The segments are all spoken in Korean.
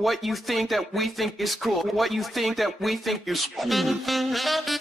What you think that we think is cool. What you think that we think is cool.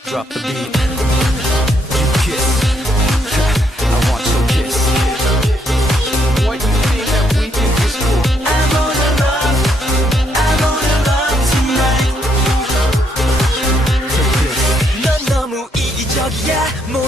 Drop the beat. You kiss.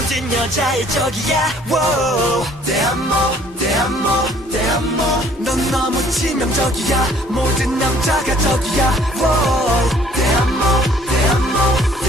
모든 여자의 적이야. Wow. 대한모 대한모 대한모. 넌 너무 치명적이야. 모든 남자가 적이야. Wow. 대한모 대한모.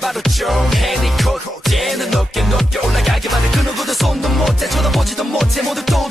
게 바로 정해니 콧대는 높게 높게 올라가기만을 그 누구도 손도 못해 쳐다보지도 못해. 모두 또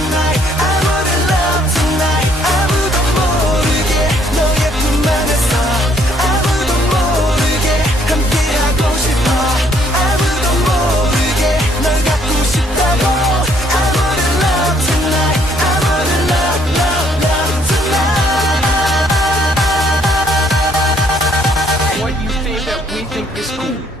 Think cool.